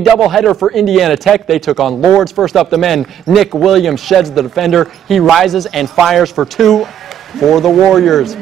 Doubleheader for Indiana Tech. They took on Lourdes. First up, the men. Nick Williams sheds the defender. He rises and fires for two for the Warriors.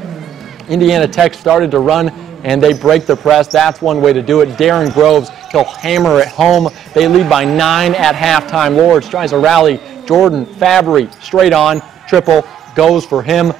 Indiana Tech started to run and they break the press. That's one way to do it. Darren Groves, he'll hammer it home. They lead by nine at halftime. Lourdes tries a rally. Jordan Fabry straight on. Triple goes for him.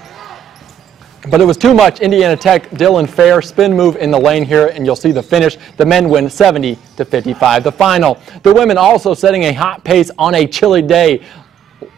But it was too much. Indiana Tech, Dylan Fair, spin move in the lane here, and you'll see the finish. The men win 70 to 55. The final. The women also setting a hot pace on a chilly day.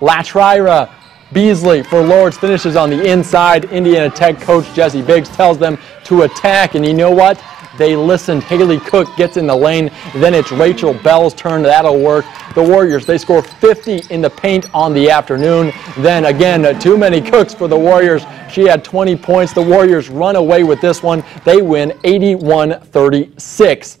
Latrira Beasley for Lourdes finishes on the inside. Indiana Tech coach Jesse Biggs tells them to attack, and you know what? They listened. Haley Cook gets in the lane. Then it's Rachel Bell's turn. That'll work. The Warriors, they score 50 in the paint on the afternoon. Then again, uh, too many cooks for the Warriors. She had 20 points. The Warriors run away with this one. They win 81 36.